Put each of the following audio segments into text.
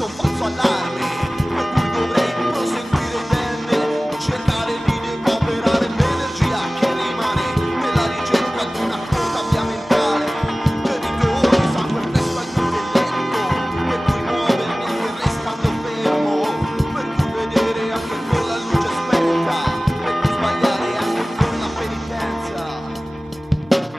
so soit là.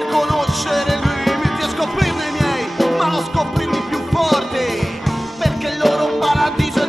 per conoscere i limiti e scoprirne i miei, ma non scoprirli più forti, perché loro paradiso è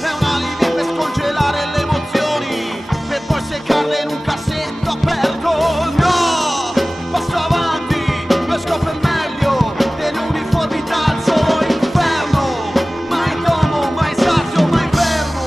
è un alibi per scongelare le emozioni, per poi seccarle un cassetto aperto. No, passo avanti, per scoprire meglio dell'uniformità al inferno, mai domo, mai sazio, mai fermo,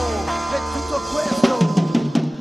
è tutto questo,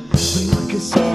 prima che.